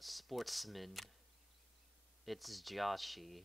sportsman. It's Joshi.